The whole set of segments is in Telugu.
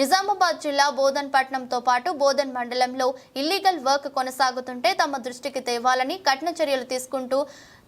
నిజామాబాద్ జిల్లా బోధన్పట్నంతో పాటు బోధన్ మండలంలో ఇల్లీగల్ వర్క్ కొనసాగుతుంటే తమ దృష్టికి తేవాలని కఠిన చర్యలు తీసుకుంటూ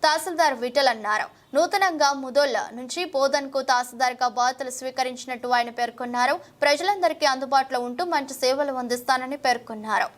తహసీల్దార్ విఠల్ అన్నారు. నూతనంగా ముదోల్ నుంచి బోధన్కు తహసీల్దార్గా బాధ్యతలు స్వీకరించినట్టు ఆయన పేర్కొన్నారు. ప్రజలందరికీ అందుబాటులో ఉంటూ మంచి సేవలు అందిస్తానని పేర్కొన్నారు.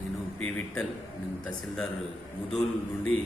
నేను పి విఠల్ నేను తహసీల్దార్ ముదోల్ నుండి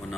మొన్న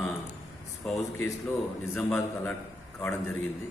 స్పౌజ్ కేసులో నిజామాబాద్కు అలాట్ కావడం జరిగింది.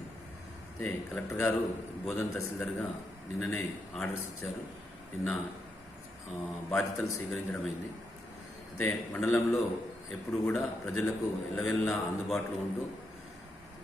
అయితే కలెక్టర్ గారు బోధన్ తహసీల్దార్గా నిన్ననే ఆర్డర్స్ ఇచ్చారు. నిన్న బాధ్యతలు స్వీకరించడం అయింది అయితే మండలంలో ఎప్పుడు కూడా ప్రజలకు ఎల్లవెల్లా అందుబాటులో ఉంటూ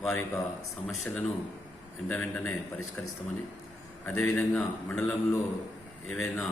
వారి యొక్క సమస్యలను వెంట వెంటనే పరిష్కరిస్తామని. అదేవిధంగా మండలంలో ఏవైనా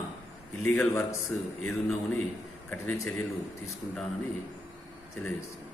ఇల్లీగల్ వర్క్స్ ఏదున్నామని కఠిన చర్యలు తీసుకుంటానని తెలియజేస్తుంది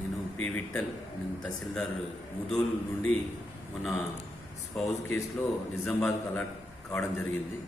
నేను పి విట్టల్ నేను తహసీల్దార్ ముదోల్ నుండి మొన్న స్పౌజ్ కేసులో నిజామాబాద్ అలర్ట్ కావడం జరిగింది.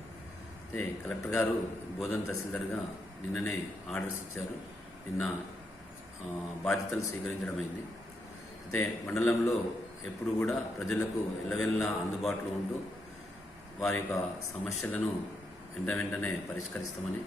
అయితే కలెక్టర్ గారు బోధన్ తహసీల్దార్గా నిన్ననే ఆర్డర్స్ ఇచ్చారు. నిన్న బాధ్యతలు స్వీకరించడమైంది అయితే మండలంలో ఎప్పుడు కూడా ప్రజలకు ఎల్లవెల్లా అందుబాటులో ఉంటూ వారి యొక్క సమస్యలను వెంట వెంటనే పరిష్కరిస్తామని.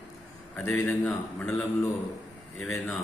అదేవిధంగా మండలంలో ఏవైనా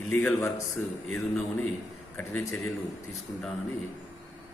ఇల్లీగల్ వర్క్స్ ఏదున్నామని కఠిన చర్యలు తీసుకుంటానని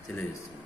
తెలియజేస్తున్నాను